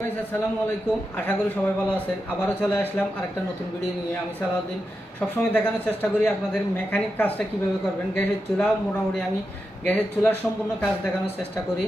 আসসালামু আলাইকুম। আশা করি সবাই ভালো আছেন। আবারও চলে আসলাম আরেকটা নতুন ভিডিও নিয়ে। আমি সালাউদ্দিন। সবসময় দেখানোর চেষ্টা করি আপনাদের মেকানিক কাজটা কীভাবে করবেন। গ্যাসের চুলা, মোটামুটি আমি গ্যাসের চুলার সম্পূর্ণ কাজ দেখানোর চেষ্টা করি।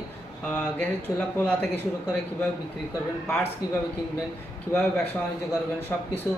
গ্যাসের চুলা পোলা থেকে শুরু করে কীভাবে বিক্রি করবেন পার্টস কীভাবে কিনবেন, কীভাবে ব্যবসা বাণিজ্য করবেন সব কিছু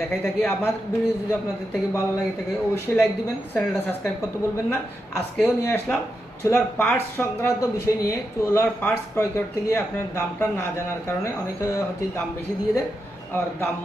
দেখাই থাকি। আমার ভিডিও যদি আপনাদের থেকে ভালো লাগে থাকে, অবশ্যই লাইক দিবেন। চ্যানেলটা সাবস্ক্রাইব করতে বলবেন না। আজকেও নিয়ে আসলাম চুলার পার্টস সংক্রান্ত বিষয় নিয়ে চুলার পার্টস ক্রয় করতে গিয়ে আপনার দামটা না জানার কারণে অনেকে হচ্ছে দাম বেশি দিয়ে দেয় আবার দাম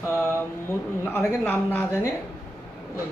আহ, মূল- অনেকে নাম না জানে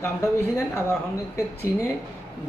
দামটা বেশি দেন। আবার অনেকে চিনে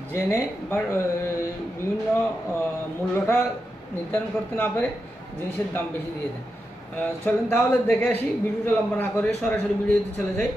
জেনে বা বিভিন্ন মূল্যটা নির্ধারণ করতে না পারে জিনিসের দাম বেশি দিয়ে দেন। চলেন তাহলে দেখে আসি ভিডিওটা লম্বা না করে সরাসরি ভিডিওতে চলে যাই।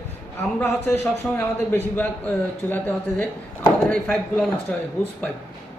আমরা হচ্ছে সবসময় আমাদের বেশিরভাগ চুলাতে হচ্ছে যে আমাদের এই পাইপগুলো নষ্ট হয় হুস পাইপ।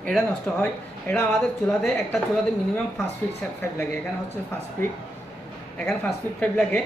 এটা নষ্ট হয়। এটা আমাদের চুলাতে, একটা চুলাতে মিনিমাম পাঁচ ফিট ফাইভ লাগে। এখানে হচ্ছে পাঁচ ফিট এখানে ফার্স্ট ফিট ফাইভ লাগে।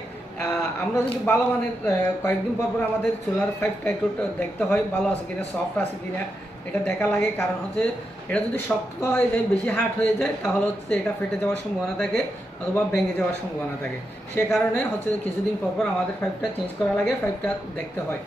আমরা যদি ভালো মানের কয়েকদিন পর পর আমাদের চুলার পাইপটা একটু দেখতে হয়, ভালো আছে কিনা সফট আছে কিনা, এটা দেখা লাগে। কারণ হচ্ছে এটা যদি শক্ত হয়ে যায়, বেশি হার্ড হয়ে যায়, তাহলে হচ্ছে এটা ফেটে যাওয়ার সম্ভাবনা থাকে অথবা ভেঙে যাওয়ার সম্ভাবনা থাকে। সে কারণে হচ্ছে কিছুদিন পর পর আমাদের ফাইভটা চেঞ্জ করা লাগে ফাইভটা দেখতে হয়।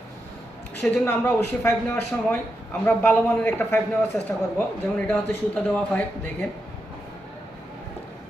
সেজন্য আমরা অবশ্যই পাইপ নেওয়ার সময় আমরা ভালো মানের একটা পাইপ নেওয়ার চেষ্টা করব। যেমন এটা হচ্ছে সুতা দেওয়া ফাইভ দেখেন।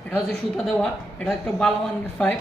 এটা হচ্ছে সুতা দেওয়া, এটা একটা ভালো মানের পাইপ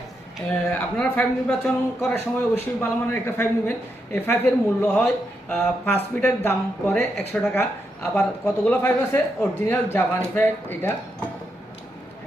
আপনারা ফাইভ নির্বাচন করার সময় অবশ্যই ভালো মানের একটা ফাইভ নেবেন। এই ফাইভের মূল্য হয় পাঁচ ফিটের দাম পড়ে একশো টাকা। আবার কতগুলো ফাইভ আছে? অরিজিনাল জাপানি ফাইভ এটা।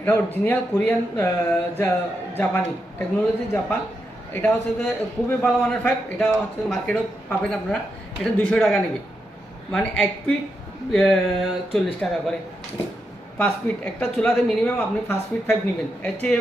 এটা অরিজিনাল কোরিয়ান জাপানি টেকনোলজি জাপান এটা হচ্ছে যে খুবই ভালো মানের ফাইভ এটা হচ্ছে মার্কেটেও পাবেন আপনারা। এটা দুশো টাকা নেবে। মানে এক ফিট চল্লিশ টাকা করে। পাঁচ ফিট। একটা চুলাতে মিনিমাম আপনি পাঁচ ফিট ফাইভ নেবেন। এর চেয়ে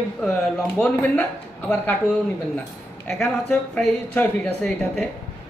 লম্বাও নেবেন না, আবার কাটোও নেবেন না। এখানে হচ্ছে প্রায় ছয় ফিট আছে এটাতে।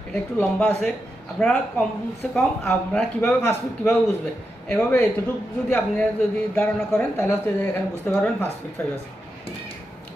এটা একটু লম্বা আছে। আপনারা কমসে কম আপনারা কীভাবে পাঁচ ফিট কীভাবে বুঝবেন এভাবে এতটুকু যদি আপনি যদি ধারণা করেন, তাহলে হচ্ছে যে এখানে বুঝতে পারবেন পাঁচ ফিট ফাইভ আছে।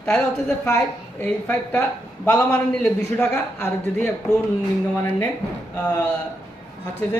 তাহলে হচ্ছে যে ফাইভ এই ফাইভটা ভালো মানের নিলে দুশো টাকা, আর যদি একটু নিম্নমানের নেন হচ্ছে যে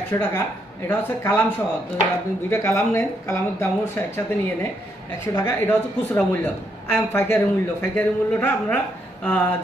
একশো টাকা। এটা হচ্ছে কালাম সহ। আপনি দুইটা কালাম নেন, কালামের দামও একসাথে নিয়ে নেয় একশো টাকা। এটা হচ্ছে খুচরা মূল্য। আম ফাইকারি মূল্য। ফাইকারি মূল্যটা আপনারা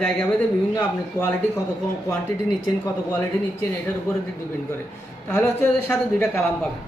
জায়গা ভেদে বিভিন্ন আপনি কোয়ালিটি কত কোয়ান্টিটি নিচ্ছেন, কত কোয়ালিটি নিচ্ছেন, এটার উপরে ডিপেন্ড করে। তাহলে হচ্ছে যে সাথে দুইটা কালাম পাবেন।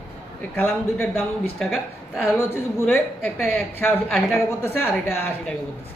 এই কালাম দুইটার দাম বিশ টাকা। তাহলে হচ্ছে যে ঘুরে একটা একশো আশি টাকা পড়তেছে আর এটা আশি টাকা পড়তেছে।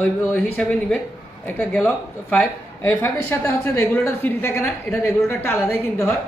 ওই ওই হিসাবে নেবেন। একটা গেল ফাইভ এই ফাইভের সাথে হচ্ছে রেগুলেটর ফ্রি থাকে না। এটা রেগুলেটরটা আলাদাই কিনতে হয়।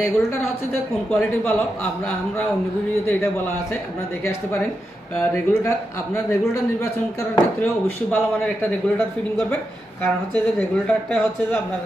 রেগুলেটর হচ্ছে যে কোন কোয়ালিটির ভালো, আমরা আমরা অন্য ভিডিওতে এটা বলা আছে, আপনারা দেখে আসতে পারেন। রেগুলেটর আপনার রেগুলেটর নির্বাচন করার ক্ষেত্রে অবশ্যই ভালো মানের একটা রেগুলেটর ফিটিং করবেন। কারণ হচ্ছে যে রেগুলেটরটা হচ্ছে যে আপনার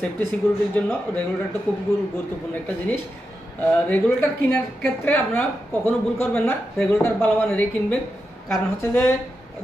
সেফটি সিকিউরিটির জন্য রেগুলেটরটা খুব গুরুত্বপূর্ণ একটা জিনিস। রেগুলেটর কেনার ক্ষেত্রে আপনারা কখনো ভুল করবেন না রেগুলেটর ভালো মানেরই কিনবেন। কারণ হচ্ছে যে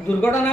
দুর্ঘটনা,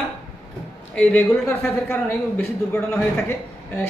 এই রেগুলেটর ফ্যাফের কারণে বেশি দুর্ঘটনা হয়ে থাকে।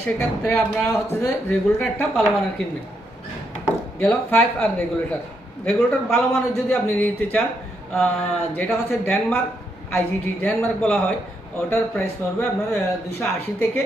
সেক্ষেত্রে আপনারা হচ্ছে যে রেগুলেটরটা ভালো মানের কিনবেন। গেল ফাইভ আর রেগুলেটর রেগুলেটর ভালো মানের যদি আপনি নিতে চান যেটা হচ্ছে ডেনমার্ক আইজিটি ডেনমার্ক বলা হয়, ওটার প্রাইস পড়বে আপনার দুশো আশি থেকে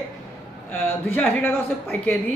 দুশো আশি টাকা হচ্ছে পাইকারি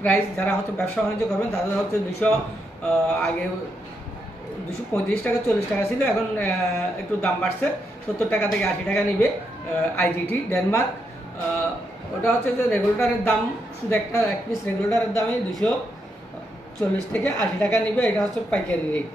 প্রাইস যারা হচ্ছে ব্যবসা বাণিজ্য করবেন, তাদের হচ্ছে দুশো আগে দুশো পঁয়ত্রিশ টাকা, চল্লিশ টাকা ছিল, এখন একটু দাম বাড়ছে। সত্তর টাকা থেকে আশি টাকা নিবে আইজিটি ডেনমার্ক ওটা হচ্ছে যে রেগুলেটরের দাম, শুধু একটা, এক পিস রেগুলেটরের দামই দুশো চল্লিশ থেকে আশি টাকা নিবে এটা হচ্ছে পাইকারি রেট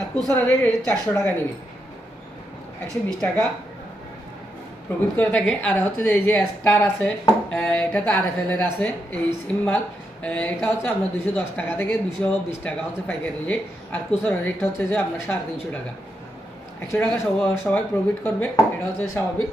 আর খুচরা রেট এটা চারশো টাকা নিবে। একশো বিশ টাকা প্রফিট করে থাকে। আর হচ্ছে যে এই যে স্টার আছে আহ, এটাতে আর এফ এলের আছে এই সিম মাল এটা হচ্ছে আপনার দুশো দশ টাকা থেকে দুশো বিশ টাকা হচ্ছে পাইকারি রেট আর খুচরা রেট হচ্ছে যে আপনার সাড়ে তিনশো টাকা। একশো টাকা সব- সবাই প্রফিট করবে এটা হচ্ছে স্বাভাবিক।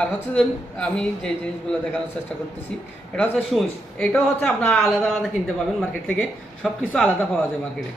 আর হচ্ছে যে আমি যে জিনিসগুলো দেখানোর চেষ্টা করতেছি, এটা হচ্ছে সুইচ এটাও হচ্ছে আপনার আলাদা আলাদা কিনতে পাবেন মার্কেট থেকে সব কিছু আলাদা পাওয়া যায় মার্কেটে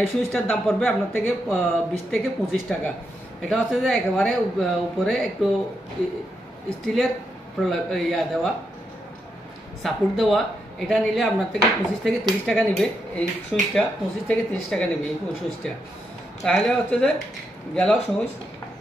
এই সুইচটার দাম পড়বে আপনার থেকে বিশ থেকে পঁচিশ টাকা। এটা হচ্ছে যে একেবারে উপরে একটু স্টিলের ইয়া দেওয়া সাপোর্ট দেওয়া। এটা নিলে আপনার থেকে পঁচিশ থেকে তিরিশ টাকা নেবে, এই সুইচটা পঁচিশ থেকে তিরিশ টাকা নেবে এই সুইচটা তাহলে হচ্ছে যে গেল সুইচ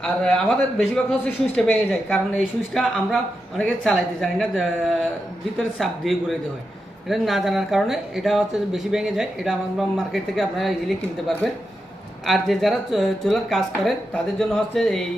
আর আমাদের বেশিরভাগ হচ্ছে সুইচটা ভেঙে যায়, কারণ এই সুইচটা আমরা অনেকে চালাইতে জানি না ভিতরে চাপ দিয়ে ঘুরাইতে হয়। এটা না জানার কারণে এটা হচ্ছে বেশি ভেঙে যায়, এটা আমার মার্কেট থেকে আপনারা ইজিলি কিনতে পারবেন। আর যে যারা চুলার কাজ করেন তাদের জন্য হচ্ছে এই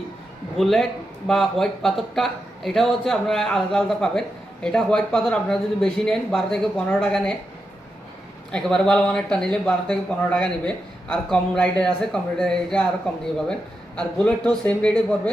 বুলেট বা হোয়াইট পাথরটা, এটাও হচ্ছে আপনারা আলাদা আলাদা পাবেন। এটা হোয়াইট পাথর আপনারা যদি বেশি নেন, বারো থেকে পনেরো টাকা নেয়। একেবারে ভালো মানেরটা নিলে বারো থেকে পনেরো টাকা নেবে। আর কম রাইডার আছে, কম রাইডার এটা আরও কম দিয়ে পাবেন। আর বুলেটটাও সেম রেটে পড়বে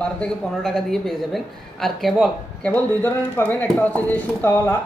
বারো থেকে পনেরো টাকা দিয়ে পেয়ে যাবেন। আর কেবল কেবল দুই ধরনের পাবেন, একটা হচ্ছে যে সুতাওয়ালা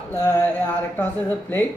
আর একটা হচ্ছে যে প্লেন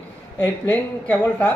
এই প্লেন কেবলটা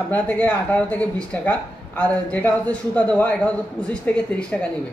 আপনার থেকে আঠারো থেকে বিশ টাকা, আর যেটা হচ্ছে সুতা দেওয়া, এটা হচ্ছে পঁচিশ থেকে তিরিশ টাকা নেবে,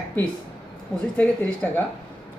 এক পিস পঁচিশ থেকে তিরিশ টাকা।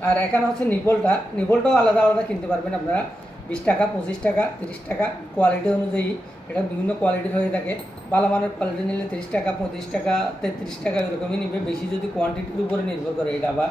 আর এখানে হচ্ছে নিপলটা, নিপলটাও আলাদা আলাদা কিনতে পারবেন আপনারা। বিশ টাকা, পঁচিশ টাকা, তিরিশ টাকা কোয়ালিটি অনুযায়ী। এটা বিভিন্ন কোয়ালিটির হয়ে থাকে। ভালো মানের কোয়ালিটি নিলে তিরিশ টাকা, পঁয়ত্রিশ টাকা, তেত্রিশ টাকা এরকমই নিবে। বেশি যদি কোয়ান্টিটির উপরে নির্ভর করে এটা আবার।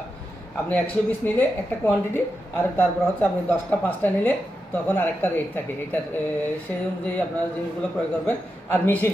আপনি একশো পিস নিলে একটা কোয়ান্টিটি আর তারপর হচ্ছে আপনি দশটা, পাঁচটা নিলে তখন আরেকটা রেট থাকে। এটার সেই অনুযায়ী আপনারা জিনিসগুলো ক্রয় করবেন। আর মেশিন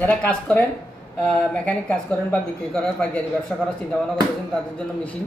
যারা কাজ করেন মেকানিক কাজ করেন বা বিক্রি করার পাইকারি ব্যবসা করার চিন্তা ভাবনা করতেছেন, তাদের জন্য মেশিন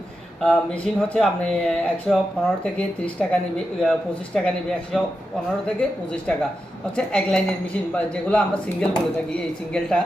মেশিন হচ্ছে আপনি একশো পনেরো থেকে তিরিশ টাকা নিবে পঁচিশ টাকা নিবে, একশো পনেরো থেকে পঁচিশ টাকা। হচ্ছে এক লাইনের মেশিন বা যেগুলো আমরা সিঙ্গেল বলে থাকি, এই সিঙ্গেলটা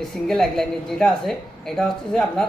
এই সিঙ্গেল এক লাইনের যেটা আছে, এটা হচ্ছে যে আপনার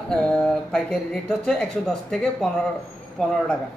পাইকারি রেট হচ্ছে একশো দশ থেকে পনেরো পনেরো টাকা।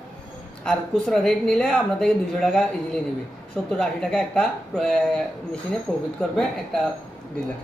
আর খুচরা রেট নিলে আপনার থেকে দুশো টাকা ইজিলি নেবে। সত্তর আশি টাকা একটা মেশিনে প্রফিট করবে একটা ডিলার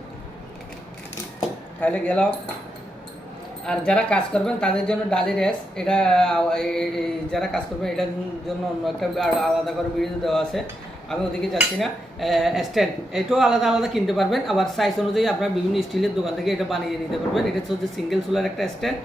তাহলে গেল আর যারা কাজ করবেন, তাদের জন্য ডালি রেস, এটা যারা কাজ করবেন, এটার জন্য অন্য একটা আলাদা করে ভিডিও দেওয়া আছে। আমি ওদিকে যাচ্ছি না। স্ট্যান্ড এটাও আলাদা আলাদা কিনতে পারবেন। আবার সাইজ অনুযায়ী আপনার বিভিন্ন স্টিলের দোকান থেকে এটা বানিয়ে নিতে পারবেন। এটা হচ্ছে সিঙ্গেল সোলার একটা স্ট্যান্ড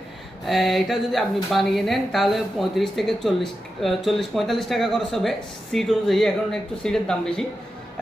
এটা যদি আপনি বানিয়ে নেন, তাহলে পঁয়ত্রিশ থেকে চল্লিশ চল্লিশ, পঁয়তাল্লিশ টাকা খরচ হবে। সিট অনুযায়ী, এখন একটু সিটের দাম বেশি।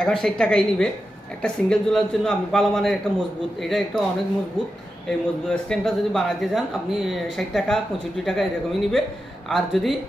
এখন ষাট টাকাই নিবে। একটা সিঙ্গেল চুলার জন্য আপনি ভালো মানের একটা মজবুত, এটা একটা অনেক মজবুত। এই মজবুত স্ট্যান্ডটা যদি বানাতে যান আপনি ষাট টাকা, পঁয়ষট্টি টাকা এরকমই নিবে। আর যদি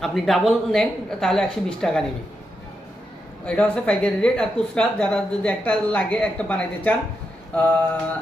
আপনি ডাবল নেন, তাহলে একশো বিশ টাকা নেবে। এটা হচ্ছে পাইকারি রেট আর খুচরা, যারা যদি একটা লাগে, একটা বানাইতে চান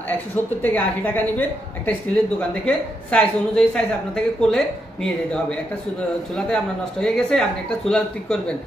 একশো সত্তর থেকে আশি টাকা নিবে। একটা স্টিলের দোকান থেকে সাইজ অনুযায়ী সাইজ আপনার থেকে কোলে নিয়ে যেতে হবে। একটা চুলা- চুলাতে আপনার নষ্ট হয়ে গেছে, আপনি একটা চুলা ঠিক করবেন।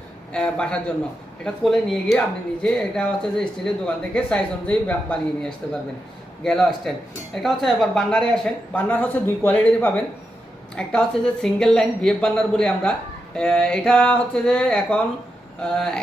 বাসার জন্য। এটা কোলে নিয়ে গিয়ে আপনি নিজে এটা হচ্ছে যে স্টিলের দোকান থেকে সাইজ অনুযায়ী বানিয়ে নিয়ে আসতে পারবেন। গেল স্ট্যান্ড এটা হচ্ছে এবার বান্নারে আসেন। বান্নার হচ্ছে দুই কোয়ালিটির পাবেন। একটা হচ্ছে যে সিঙ্গেল লাইন বিএফ বান্নার বলি আমরা। এটা হচ্ছে যে এখন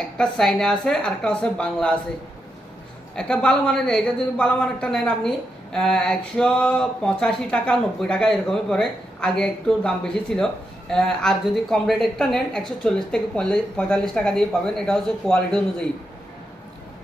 একটা চাইনা আছে আর একটা হচ্ছে বাংলা আছে। একটা ভালো মানের এটা যদি ভালো মানেরটা নেন আপনি একশো পঁচাশি টাকা, নব্বই টাকা এরকমই পড়ে। আগে একটু দাম বেশি ছিল। আর যদি কম রেটেরটা নেন, একশো চল্লিশ থেকে পঁয়তাল্লিশ- টাকা দিয়ে পাবেন। এটা হচ্ছে কোয়ালিটি অনুযায়ী।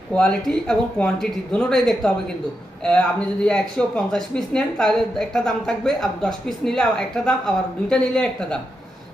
কোয়ালিটি এবং কোয়ান্টিটি দুটোটাই দেখতে হবে কিন্তু। আপনি যদি একশো পঞ্চাশ পিস নেন, তাহলে একটা দাম থাকবে। আর দশ পিস নিলে একটা দাম, আবার দুইটা নিলে একটা দাম।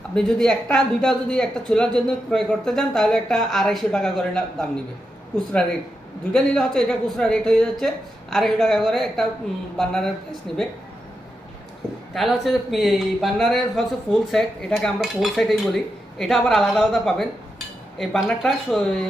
আপনি যদি একটা, দুইটা যদি একটা চুলার জন্য ক্রয় করতে চান, তাহলে একটা আড়াইশো টাকা করে দাম নিবে। খুচরা রেট দুইটা নিলে হচ্ছে এটা খুচরা রেট হয়ে যাচ্ছে। আড়াইশো টাকা করে একটা বার্নারের প্রাইস নেবে। তাহলে হচ্ছে এই বার্নারের হচ্ছে ফুল সেট এটাকে আমরা ফুল সেটই বলি। এটা আবার আলাদা আলাদা পাবেন। এই বার্নারটা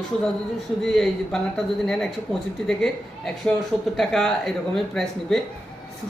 সোজা যদি শুধু এই যে বার্নারটা যদি নেন একশো পঁয়ষট্টি থেকে একশো সত্তর টাকা এরকমের প্রাইস নিবে।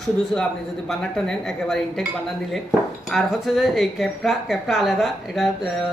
শুধু আপনি যদি বার্নারটা নেন, একেবারে ইনটেক বার্নার নিলে। আর হচ্ছে যে, এই ক্যাপটা ক্যাপটা আলাদা, এটা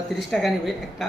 তিরিশ টাকা নিবে একটা।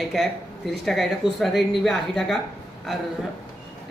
এই ক্যাপ তিরিশ টাকা। এটা খুচরা রেট নিবে আশি টাকা। আর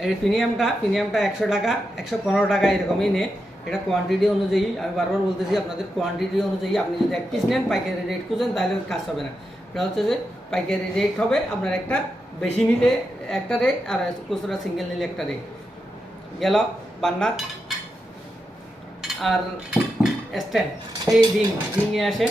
এই প্রিমিয়ামটা প্রিমিয়ামটা একশো টাকা, একশো পনেরো টাকা এরকমই নে। এটা কোয়ান্টিটি অনুযায়ী, আমি বারবার বলতেছি, আপনাদের কোয়ান্টিটি অনুযায়ী আপনি যদি এক পিস নেন, পাইকারি রেট খুঁজেন, তাহলে কাজ হবে না। এটা হচ্ছে যে পাইকারি রেট হবে, আপনার একটা বেশি নিলে একটা রেট আর খুচরা সিঙ্গেল নিলে একটা রেট গেল, বান্নার। আর স্ট্যান্ড এই রিং রিং নিয়ে আসে।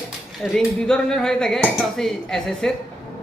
রিং দুই ধরনের হয়ে থাকে, একটা হচ্ছে এস এর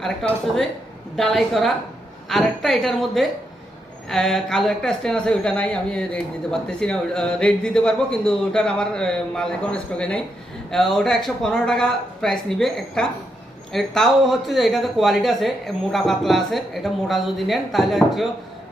আর একটা হচ্ছে যে ডালাই করা। আর একটা এটার মধ্যে কালো একটা স্ট্যান্ড আছে ওটা নাই, আমি রেট দিতে পারতেছি না রেট দিতে পারব, কিন্তু ওটার আমার মাল এখন স্টকে নাই। ওটা একশো পনেরো টাকা প্রাইস নিবে একটা। তাও হচ্ছে যে এটাতে কোয়ালিটি আছে মোটা পাতলা আছে, এটা মোটা যদি নেন, তাহলে হচ্ছে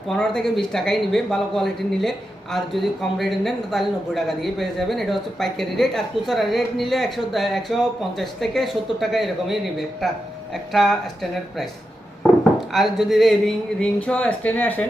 পনেরো থেকে বিশ টাকাই নিবে, ভালো কোয়ালিটি নিলে। আর যদি কম রেটে নেন, তাহলে নব্বই টাকা দিয়ে পেয়ে যাবেন। এটা হচ্ছে পাইকারি রেট আর খুচরা রেট নিলে একশো একশো পঞ্চাশ থেকে সত্তর টাকা এরকমই নেবে একটা একটা স্ট্যান্ডার্ড প্রাইস আর যদি রিং রিং সহ স্ট্যান্ডে আসেন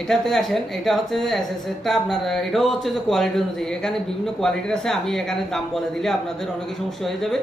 এটাতে আসেন, এটা হচ্ছে এসএসএরটা আপনার, এটাও হচ্ছে যে কোয়ালিটি অনুযায়ী। এখানে বিভিন্ন কোয়ালিটির আছে, আমি এখানে দাম বলে দিলে আপনাদের অনেকই সমস্যা হয়ে যাবে।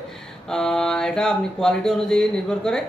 এটা আপনি কোয়ালিটি অনুযায়ী নির্ভর করে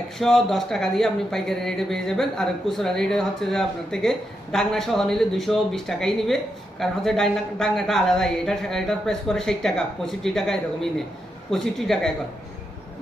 একশো দশ টাকা দিয়ে আপনি পাইকারি রেটে পেয়ে যাবেন। আর খুচরা রেটে হচ্ছে যে আপনার থেকে ডাংনা সহ নিলে দুশো বিশ টাকাই নিবে। কারণ হচ্ছে ডাংনা ডাংনাটা আলাদাই, এটা, এটার প্রাইস করে ষাট টাকা পঁয়ষট্টি টাকা এরকমই নেই পঁয়ষট্টি টাকা এখন।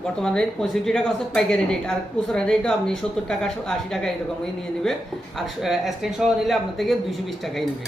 বর্তমান রেট পঁয়ষট্টি টাকা হচ্ছে পাইকারি রেট আর খুচরা রেটও আপনি সত্তর টাকা, আশি টাকা এরকমই নিয়ে নেবে। আর স্ট্যান্ড সহ নিলে আপনার থেকে দুইশো বিশ টাকাই নেবে।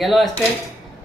গেল স্ট্যান্ড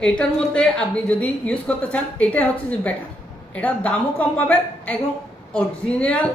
এইটার মধ্যে আপনি যদি ইউজ করতে চান, এটাই হচ্ছে যে বেটার এটার দামও কম পাবেন এবং অরিজিনাল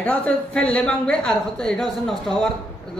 এটা হচ্ছে ফেললে ভাঙবে, আর হচ্ছে এটা হচ্ছে নষ্ট হওয়ার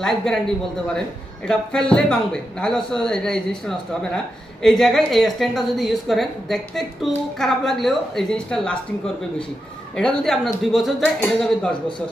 লাইফ গ্যারান্টি বলতে পারেন। এটা ফেললে ভাঙবে, নাহলে এটা এই জিনিসটা নষ্ট হবে না। এই জায়গায় এই স্ট্যান্ডটা যদি ইউজ করেন, দেখতে একটু খারাপ লাগলেও এই জিনিসটা লাস্টিং করবে বেশি। এটা যদি আপনার দুই বছর যায়, এটা যাবে দশ বছর।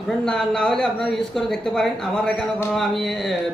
আপনার না না হলে আপনারা ইউজ করে দেখতে পারেন। আমার এখানে কোনো আমি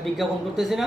বিজ্ঞাপন করতেছি না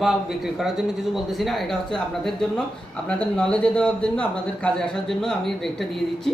বা বিক্রি করার জন্য কিছু বলতেছি না। এটা হচ্ছে আপনাদের জন্য, আপনাদের নলেজে দেওয়ার জন্য, আপনাদের কাজে আসার জন্য আমি রেটটা দিয়ে দিচ্ছি।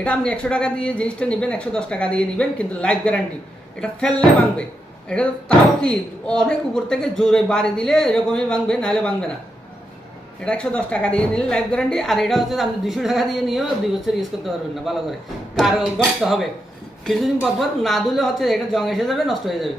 এটা আপনি একশো টাকা দিয়ে জিনিসটা নেবেন, একশো দশ টাকা দিয়ে নেবেন, কিন্তু লাইফ গ্যারান্টি এটা ফেললে ভাঙবে। এটা তাও কি অনেক উপর থেকে জোরে বাড়ি দিলে এরকমই ভাঙবে, নাহলে ভাঙবে না। এটা একশো দশ টাকা দিয়ে নিলে লাইফ গ্যারান্টি আর এটা হচ্ছে আপনি দুশো টাকা দিয়ে নিয়েও দুই বছর ইউজ করতে পারবেন না, ভালো করে। কার গর্ত হবে। কিছুদিন পর পর না দিলে হচ্ছে এটা জং এসে যাবে, নষ্ট হয়ে যাবে।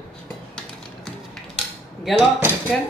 গেল স্ক্যান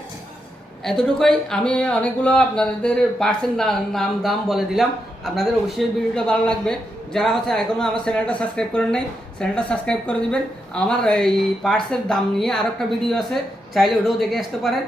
এতটুকুই আমি অনেকগুলো আপনাদের পার্সেন্ট নাম দাম বলে দিলাম। আপনাদের অবশ্যই ভিডিওটা ভালো লাগবে। যারা হচ্ছে এখনও আমার চ্যানেলটা সাবস্ক্রাইব করেন নাই, চ্যানেলটা সাবস্ক্রাইব করে দিবেন। আমার এই পার্টসের দাম নিয়ে আর একটা ভিডিও আছে, চাইলে ওটাও দেখে আসতে পারেন।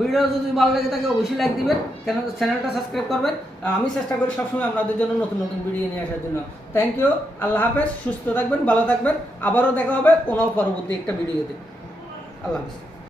ভিডিও যদি ভালো লাগে থাকে, অবশ্যই লাইক দিবেন, কেন চ্যানেলটা সাবস্ক্রাইব করবেন। আমি চেষ্টা করি সবসময় আপনাদের জন্য নতুন নতুন ভিডিও নিয়ে আসার জন্য। থ্যাংক ইউ আল্লাহ হাফেজ, সুস্থ থাকবেন, ভালো থাকবেন। আবারও দেখা হবে কোনো পরবর্তী একটা ভিডিওতে। আল্লাহ হাফেজ।